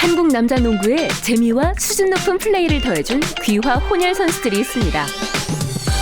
한국 남자 농구에 재미와 수준 높은 플레이를 더해준 귀화 혼혈 선수들이 있습니다.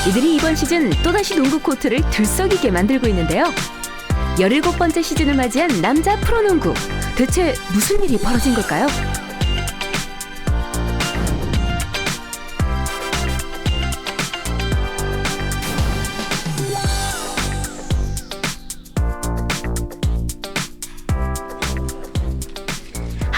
이들이 이번 시즌 또다시 농구 코트를 들썩이게 만들고 있는데요. 17번째 시즌을 맞이한 남자 프로농구. 대체 무슨 일이 벌어진 걸까요?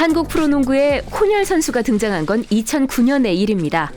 한국 프로농구에 혼혈 선수가 등장한 건 2009년의 일입니다.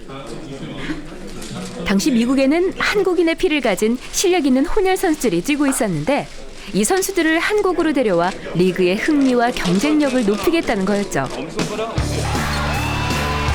당시 미국에는 한국인의 피를 가진 실력 있는 혼혈 선수들이 뛰고 있었는데 이 선수들을 한국으로 데려와 리그의 흥미와 경쟁력을 높이겠다는 거였죠.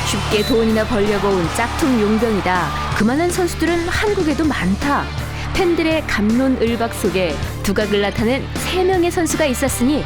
쉽게 돈이나 벌려고 온 짝퉁 용병이다. 그만한 선수들은 한국에도 많다. 팬들의 감론을박 속에 두각을 나타낸 세 명의 선수가 있었으니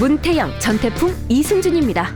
문태영, 전태풍, 이승준입니다.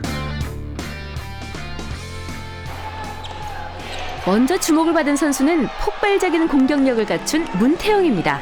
먼저 주목을 받은 선수는 폭발적인 공격력을 갖춘 문태영입니다.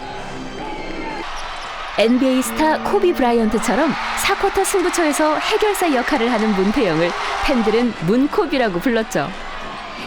NBA 스타 코비 브라이언트처럼 4쿼터 승부처에서 해결사 역할을 하는 문태영을 팬들은 문코비라고 불렀죠.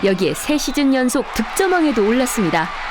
여기에 세 시즌 연속 득점왕에도 올랐습니다.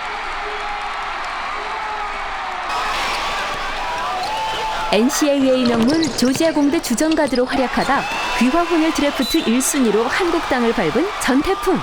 NCAA 명문 조지아 공대 주전가드로 활약하다 귀화 혼혈 드래프트 1순위로 한국 땅을 밟은 전태풍.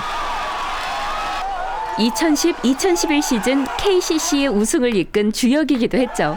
2010-2011 시즌 KCC의 우승을 이끈 주역이기도 했죠.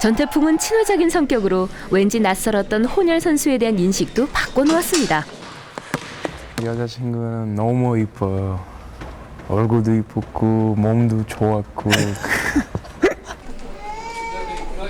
전태풍은 친화적인 성격으로 왠지 낯설었던 혼혈 선수에 대한 인식도 바꿔놓았습니다. 여자친구는 너무 이뻐요. 얼굴도 이쁘고 몸도 좋았고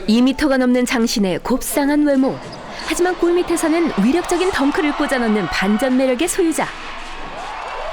2미터가 넘는 장신의 곱상한 외모. 하지만 골 밑에서는 위력적인 덩크를 꽂아넣는 반전 매력의 소유자.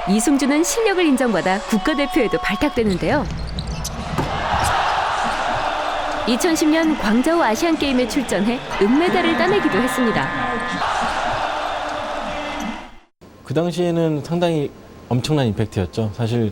이승준은 실력을 인정받아 국가대표에도 발탁되는데요. 2010년 광저우 아시안게임에 출전해 은메달을 따내기도 했습니다. 그 당시에는 상당히 엄청난 임팩트였죠. 사실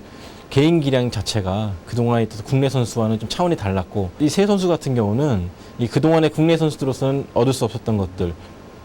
개인 기량 자체가 그동안에 있어서 국내 선수와는 좀 차원이 달랐고 이 세 선수 같은 경우는 이 그동안의 국내 선수들로서는 얻을 수 없었던 것들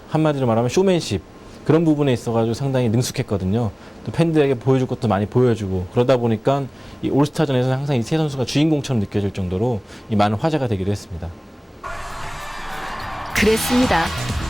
한마디로 말하면 쇼맨십 그런 부분에 있어가지고 상당히 능숙했거든요. 또 팬들에게 보여줄 것도 많이 보여주고 그러다 보니까 이 올스타전에서는 항상 이 세 선수가 주인공처럼 느껴질 정도로 이 많은 화제가 되기도 했습니다. 그랬습니다.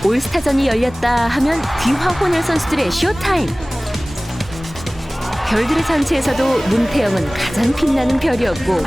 올스타전이 열렸다 하면 귀화 혼혈 선수들의 쇼타임. 별들의 잔치에서도 문태영은 가장 빛나는 별이었고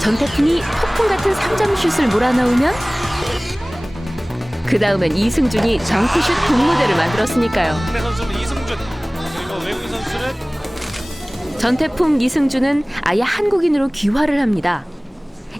전태풍이 폭풍 같은 3점 슛을 몰아넣으면 그 다음엔 이승준이 정크슛 동무대를 만들었으니까요. 국내 선수는 이승준 그리고 외국인 선수는 전태풍 이승준은 아예 한국인으로 귀화를 합니다.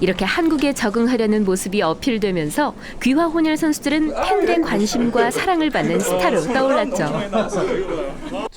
이렇게 한국에 적응하려는 모습이 어필되면서 귀화 혼혈 선수들은 팬들의 관심과 사랑을 받는 스타로 떠올랐죠.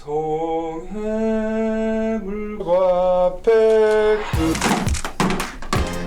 동해물과 백두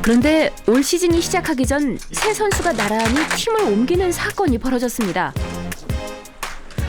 그런데 올 시즌이 시작하기 전새 선수가 나란히 팀을 옮기는 사건이 벌어졌습니다.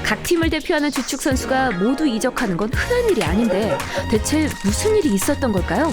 각 팀을 대표하는 주축 선수가 모두 이적하는 건 흔한 일이 아닌데 대체 무슨 일이 있었던 걸까요?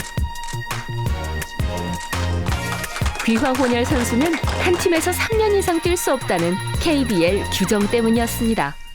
귀화 혼혈 선수는 한 팀에서 3년 이상 뛸 수 없다는 KBL 규정 때문이었습니다.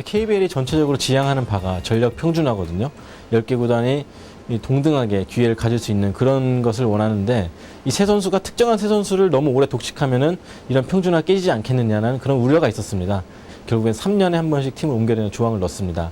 KBL이 전체적으로 지향하는 바가 전력 평준화거든요. 10개 구단이 이 동등하게 기회를 가질 수 있는 그런 것을 원하는데 이 세 선수가 특정한 세 선수를 너무 오래 독식하면은 이런 평준화 깨지지 않겠느냐는 그런 우려가 있었습니다. 결국엔 3년에 한 번씩 팀을 옮겨야 되는 조항을 넣습니다.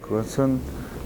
그것은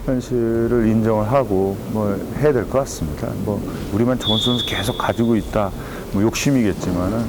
현실을 인정을 하고 뭐 해야 될 것 같습니다. 뭐 우리만 좋은 선수 계속 가지고 있다 뭐 욕심이겠지만은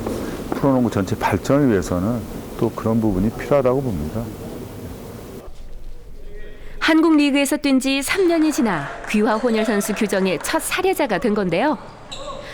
프로농구 전체 발전을 위해서는 또 그런 부분이 필요하다고 봅니다. 한국 리그에서 뛴 지 3년이 지나 귀화 혼혈 선수 규정의 첫 사례자가 된 건데요.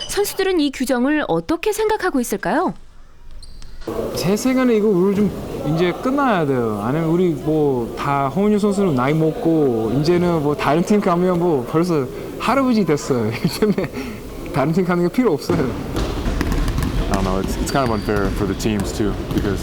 선수들은 이 규정을 어떻게 생각하고 있을까요? 제 생각에 이거 우리 좀 이제 끝나야 돼요. 아니면 우리 뭐다 홍윤 선수는 나이 먹고 이제는 뭐 다른 팀 가면 뭐 벌써 할아버지 됐어요. 이제는 다른 팀 가는 게 필요 없어요. I don't know. It's, it's kind of unfair for the teams too because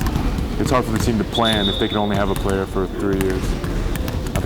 it's hard for the team to plan if they can only have a player for three years.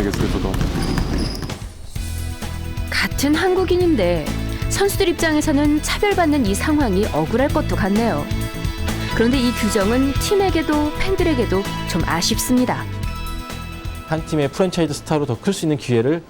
It's difficult. 같은 한국인인데 선수들 입장에서는 차별받는 이 상황이 억울할 것도 같네요. 그런데 이 규정은 팀에게도 팬들에게도 좀 아쉽습니다. 한 팀의 프랜차이즈 스타로 더 클 수 있는 기회를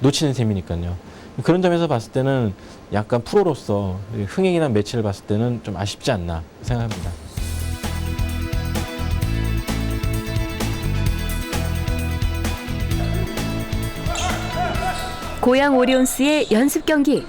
놓치는 셈이니까요. 그런 점에서 봤을 때는 약간 프로로서 흥행이나 매치를 봤을 때는 좀 아쉽지 않나 생각합니다. 고양 오리온스의 연습 경기.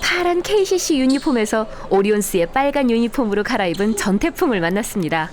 파란 KCC 유니폼에서 오리온스의 빨간 유니폼으로 갈아입은 전태풍을 만났습니다.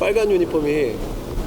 빨간 유니폼이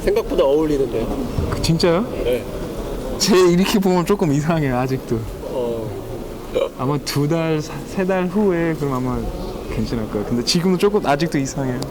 생각보다 어울리는데요. 그 진짜요? 네. 제 이렇게 보면 조금 이상해요 아직도. 어, 아마 두 달, 세 달 후에 그럼 아마 괜찮을 거예요. 근데 지금은 조금 아직도 이상해요.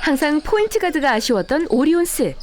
항상 포인트 가드가 아쉬웠던 오리온스.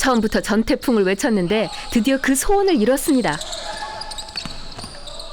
처음부터 전태풍을 외쳤는데 드디어 그 소원을 이뤘습니다.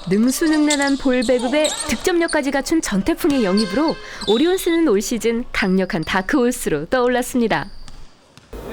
능수능란한 볼 배급에 득점력까지 갖춘 전태풍의 영입으로 오리온스는 올 시즌 강력한 다크홀스로 떠올랐습니다.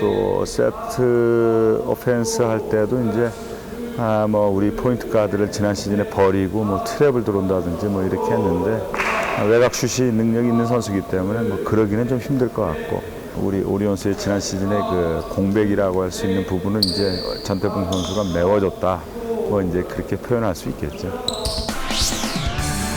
또 세트 오펜스 할 때도 이제 아 뭐 우리 포인트 가드를 지난 시즌에 버리고 뭐 트랩을 들어온다든지 뭐 이렇게 했는데 아, 외곽 슛이 능력이 있는 선수이기 때문에 뭐 그러기는 좀 힘들 것 같고 우리 오리온스의 지난 시즌의 그 공백이라고 할 수 있는 부분은 이제 전태풍 선수가 메워줬다 뭐 이제 그렇게 표현할 수 있겠죠.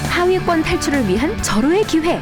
하위권 탈출을 위한 절호의 기회.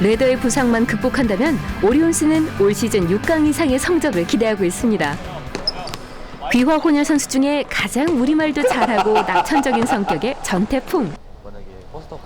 레더의 부상만 극복한다면 오리온스는 올 시즌 6강 이상의 성적을 기대하고 있습니다. 귀화 혼혈 선수 중에 가장 우리말도 잘하고 낙천적인 성격의 전태풍.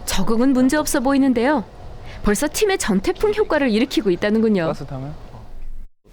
적응은 문제 없어 보이는데요. 벌써 팀의 전태풍 효과를 일으키고 있다는군요.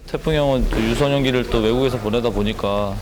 태풍 형은 또 유선 연기를 또 외국에서 보내다 보니까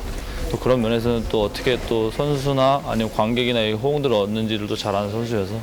또 그런 면에서는 또 어떻게 또 선수나 아니면 관객이나 이 호응들을 얻는지를 또 잘하는 선수여서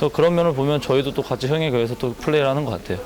또 그런 면을 보면 저희도 또 같이 형에 거해서 또 플레이를 하는 것 같아요.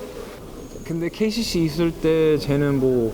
근데 KCC 있을 때 쟤는 뭐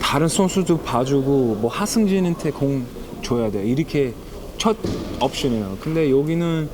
다른 선수도 봐주고 뭐 하승진한테 공 줘야 돼 이렇게 첫 옵션이에요. 근데 여기는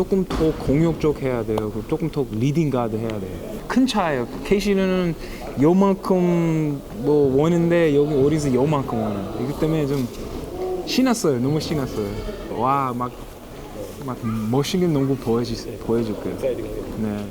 조금 더 공격적 해야 돼요. 조금 더 리딩 가드 해야 돼. 큰 차예요. KC는 요만큼 뭐 원인데 여기 오리스 요만큼 원해. 이기 때문에 좀 신났어요. 너무 신났어요. 와 막 막 멋있는 농구 보여줄 보여줄 거예요. 네.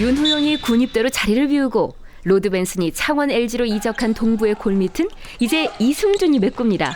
윤호영이 군입대로 자리를 비우고 로드 벤슨이 창원 LG로 이적한 동부의 골밑은 이제 이승준이 메꿉니다.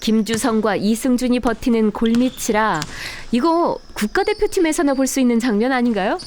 김주성과 이승준이 버티는 골밑이라 이거 국가대표팀에서나 볼 수 있는 장면 아닌가요?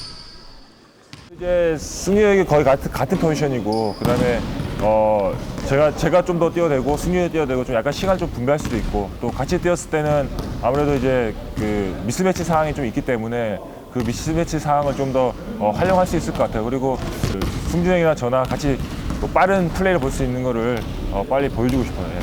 이제 승유에게 거의 같은 같은 포지션이고 그다음에 어 제가 제가 좀 더 뛰어대고 승유에 뛰어대고 좀 약간 시간 좀 분배할 수도 있고 또 같이 뛰었을 때는 아무래도 이제 그 미스매치 상황이 좀 있기 때문에 그 미스매치 상황을 좀더 어, 활용할 수 있을 것 같아요. 그리고 그 승준형이나 저나 같이 또 빠른 플레이를 볼 수 있는 거를 어, 빨리 보여주고 싶어요. 예.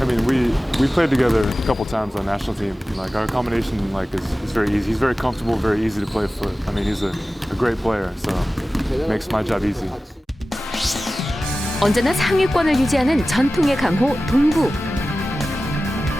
I mean, we we played together a couple times on national team. Like our combination, like is, is very easy. He's very comfortable, very easy to play for. I mean, he's a, a great player, so makes my job easy. 언제나 상위권을 유지하는 전통의 강호 동부.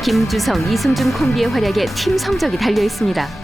김주성, 이승준 콤비의 활약에 팀 성적이 달려 있습니다.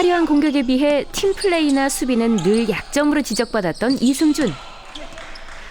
화려한 공격에 비해 팀 플레이나 수비는 늘 약점으로 지적받았던 이승준.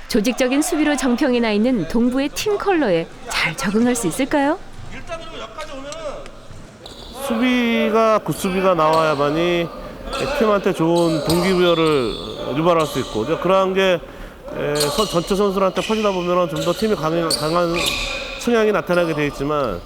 조직적인 수비로 정평이 나 있는 동부의 팀 컬러에 잘 적응할 수 있을까요? 수비가 굿수비가 나와야만이 팀한테 좋은 동기부여를 유발할 수 있고 그러한 게 전체 선수들한테 퍼지다 보면 좀 더 팀이 강한, 성향이 나타나게 돼 있지만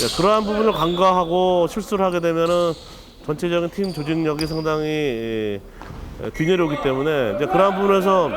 예, 그러한 부분을 간과하고 실수를 하게 되면은 전체적인 팀 조직력이 상당히 예, 예, 균열이 오기 때문에 이제 그러한 부분에서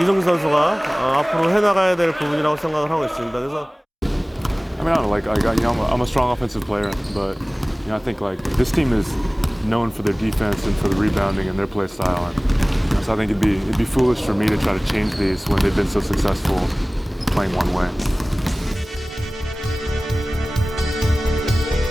이성기 선수가 어, 앞으로 해나가야 될 부분이라고 생각을 하고 있습니다. 그래서 I mean, I don't know, like, I got, you know, I'm a, I'm a strong offensive player, but you know, I think like this team is known for their defense and for the rebounding and their play style, and you know, so I think it'd be it'd be foolish for me to try to change these when they've been so successful playing one way.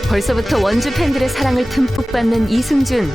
벌써부터 원주 팬들의 사랑을 듬뿍 받는 이승준.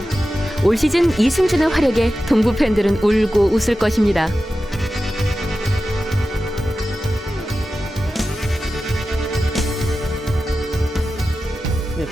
올 시즌 이승준의 활약에 동부 팬들은 울고 웃을 것입니다.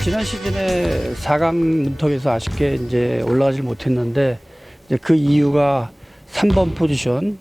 지난 시즌에 4강 문턱에서 아쉽게 이제 올라가질 못했는데 이제 그 이유가 3번 포지션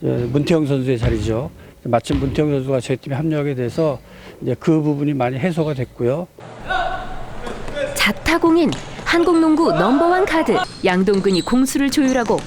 문태영 선수의 자리죠. 마침 문태영 선수가 저희 팀에 합류하게 돼서 이제 그 부분이 많이 해소가 됐고요. 자타공인 한국농구 넘버원 카드 양동근이 공수를 조율하고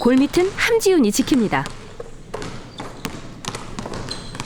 골밑은 함지훈이 지킵니다.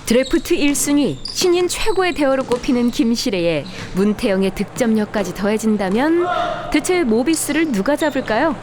드래프트 1순위 신인 최고의 대어로 꼽히는 김시래의 문태영의 득점력까지 더해진다면 대체 모비스를 누가 잡을까요?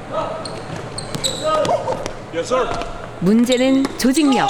문제는 조직력.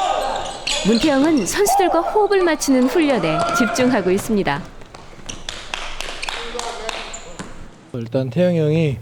문태영은 선수들과 호흡을 맞추는 훈련에 집중하고 있습니다. 일단 태영이 형이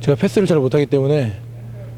제가 패스를 잘 못하기 때문에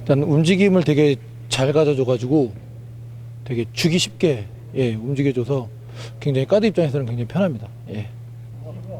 일단 움직임을 되게 잘 가져줘가지고 되게 주기 쉽게 예, 움직여줘서 굉장히 가드 입장에서는 굉장히 편합니다. 예.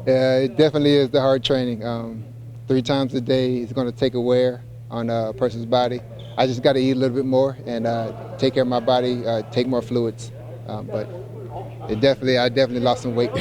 Yeah, it definitely is the hard training. Um, three times a day is going to take a wear on a person's body. I just got to eat a little bit more and uh, take care of my body, uh, take more fluids. Um, but it definitely, I definitely lost some weight.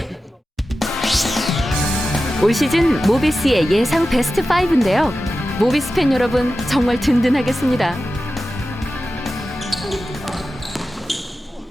올 시즌 모비스의 예상 베스트 5인데요. 모비스 팬 여러분 정말 든든하겠습니다.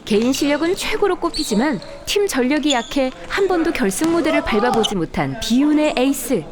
개인 실력은 최고로 꼽히지만 팀 전력이 약해 한 번도 결승 무대를 밟아보지 못한 비운의 에이스.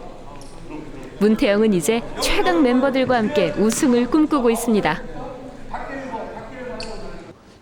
문태영은 이제 최강 멤버들과 함께 우승을 꿈꾸고 있습니다.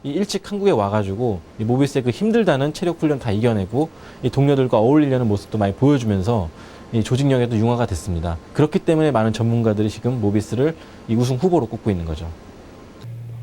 이 일찍 한국에 와가지고 이 모비스의 그 힘들다는 체력 훈련 다 이겨내고 이 동료들과 어울리려는 모습도 많이 보여주면서 이 조직력에도 융화가 됐습니다. 그렇기 때문에 많은 전문가들이 지금 모비스를 이 우승 후보로 꼽고 있는 거죠.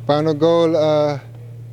Final goal, uh,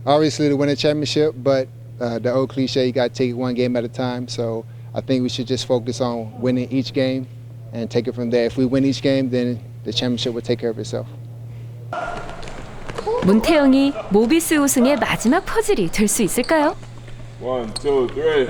obviously to win a championship, but uh, the old cliche, you got to take it one game at a time. So I think we should just focus on winning each game and take it from there. If we win each game, then the championship will take care of itself. 문태영이 모비스 우승의 마지막 퍼즐이 될 수 있을까요? One, two, three.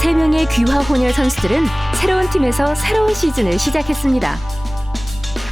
세 명의 귀화 혼혈 선수들은 새로운 팀에서 새로운 시즌을 시작했습니다.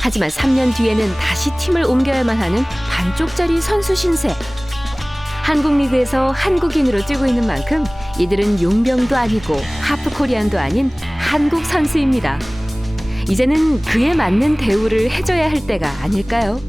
하지만 3년 뒤에는 다시 팀을 옮겨야만 하는 반쪽짜리 선수 신세. 한국 리그에서 한국인으로 뛰고 있는 만큼 이들은 용병도 아니고 하프 코리안도 아닌 한국 선수입니다. 이제는 그에 맞는 대우를 해줘야 할 때가 아닐까요?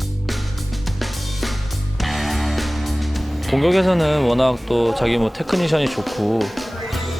공격에서는 워낙 또 자기 뭐 테크니션이 좋고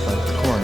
아,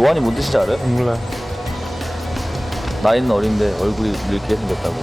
노안이 뭔 뜻인지 알아요? 몰라요. 나이는 어린데 얼굴이 늙게 생겼다고.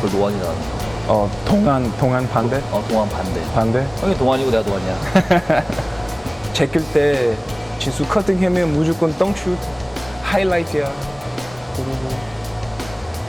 그걸 노안이라 하는 거. 어 동안 동안 반대 어, 동안 반대. 반대. 형이 동안이고 내가 동안이야. 제낄 때 진수 커팅하면 무조건 덩슛 하이라이트야. 그리고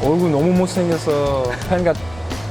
얼굴 너무 못생겨서 팬가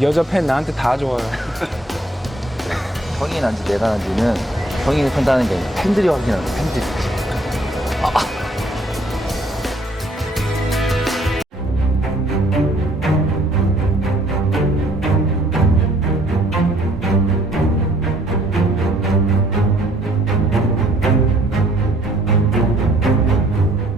여자 팬 나한테 다 좋아요. 형이 난지 내가 난지는 형이 판단하는 게 아니라 팬들이 확인하는 거야, 팬들이.